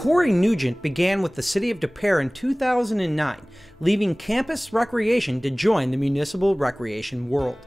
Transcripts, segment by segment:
Cory Newgent began with the city of Des Peres in 2009, leaving campus recreation to join the municipal recreation world.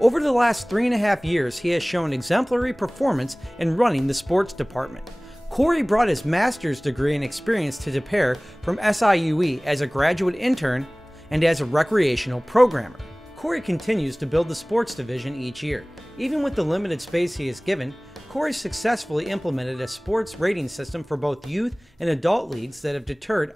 Over the last three and a half years, he has shown exemplary performance in running the sports department. Cory brought his master's degree and experience to Des Peres from SIUE as a graduate intern and as a recreational programmer. Cory continues to build the sports division each year. Even with the limited space he is given, Cory successfully implemented a sports rating system for both youth and adult leagues that have deterred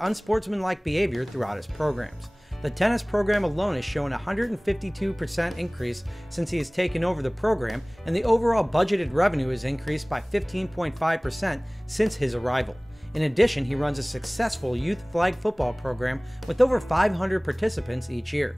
unsportsmanlike behavior throughout his programs. The tennis program alone has shown a 152% increase since he has taken over the program, and the overall budgeted revenue has increased by 15.5% since his arrival. In addition, he runs a successful youth flag football program with over 500 participants each year.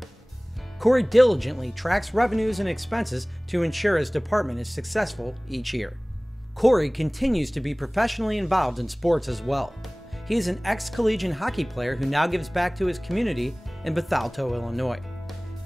Cory diligently tracks revenues and expenses to ensure his department is successful each year. Cory continues to be professionally involved in sports as well. He is an ex collegiate hockey player who now gives back to his community in Bethalto, Illinois.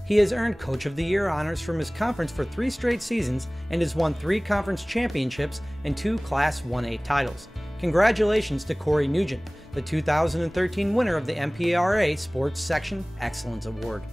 He has earned Coach of the Year honors from his conference for three straight seasons and has won three conference championships and two Class 1A titles. Congratulations to Cory Newgent, the 2013 winner of the MPRA Sports Section Excellence Award.